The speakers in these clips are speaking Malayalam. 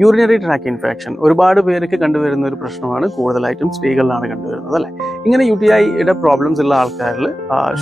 യൂറിനറി ട്രാക്ക് ഇൻഫെക്ഷൻ ഒരുപാട് പേർക്ക് കണ്ടുവരുന്ന ഒരു പ്രശ്നമാണ്. കൂടുതലായിട്ടും സ്ത്രീകളിലാണ് കണ്ടുവരുന്നത് അല്ലേ? ഇങ്ങനെ യു ടി ഐയുടെ പ്രോബ്ലംസ് ഉള്ള ആൾക്കാരിൽ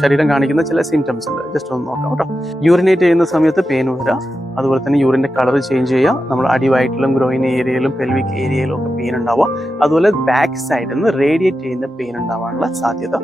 ശരീരം കാണിക്കുന്ന ചില സിംറ്റംസ് ഉണ്ട്. ജസ്റ്റ് ഒന്ന് നോക്കാം കേട്ടോ. യൂറിനേറ്റ് ചെയ്യുന്ന സമയത്ത് പെയിൻ വരിക അതുപോലെ തന്നെ യൂറിന്റെ കളർ ചേഞ്ച് ചെയ്യുക നമ്മൾ അടിവയറ്റിലും ഗ്രോയിൻ ഏരിയയിലും പെൽവിക് ഏരിയയിലും ഒക്കെ പെയിൻ ഉണ്ടാവുക. അതുപോലെ ബാക്ക് സൈഡിൽ നിന്ന് റേഡിയേറ്റ് ചെയ്യുന്ന പെയിൻ ഉണ്ടാവാനുള്ള സാധ്യത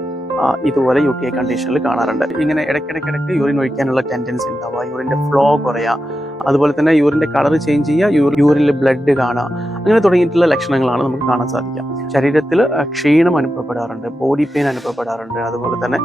ഇതുപോലെ യു ടി ഐ കണ്ടീഷനിൽ കാണാറുണ്ട്. ഇങ്ങനെ ഇടയ്ക്കിടയ്ക്കിടയ്ക്ക് യൂറിൻ ഒഴിക്കാനുള്ള ടെൻഡൻസി ഉണ്ടാവുക. യൂറിന്റെ ഫ്ലോ കുറയുക അതുപോലെ തന്നെ യൂറിന്റെ കളർ ചേഞ്ച് ചെയ്യുക യൂർ യൂറിൽ ബ്ലഡ് കാണുക അങ്ങനെ തുടങ്ങിയിട്ടുള്ള ലക്ഷണങ്ങളാണ് നമുക്ക് കാണാൻ സാധിക്കുക. ശരീരത്തിൽ ക്ഷീണം അനുഭവപ്പെടാറുണ്ട് ബോഡി പെയിൻ അനുഭവപ്പെടാറുണ്ട് അതുപോലെ തന്നെ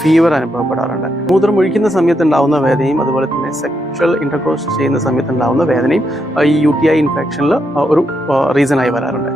ഫീവർ അനുഭവപ്പെടാറുണ്ട്. മൂത്രം ഒഴിക്കുന്ന സമയത്ത് ഉണ്ടാവുന്ന വേദനയും അതുപോലെ തന്നെ സെക്ഷൽ ഇന്റർക്രോസ് ചെയ്യുന്ന സമയത്ത് ഉണ്ടാവുന്ന വേദനയും ഈ യു ടി ഐ ഇൻഫെക്ഷനിൽ ഒരു റീസണായി വരാറുണ്ട്.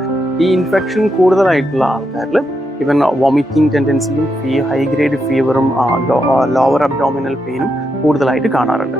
ഈ ഇൻഫെക്ഷൻ കൂടുതലായിട്ടുള്ള ആൾക്കാരിൽ ഇവൻ വോമിറ്റിംഗ് ടെൻഡൻസിയും ഹൈ ഗ്രേഡ് ഫീവറും ലോവർ അബ്ഡോമിനൽ പെയിനും കൂടുതലായിട്ട് കാണാറുണ്ട്.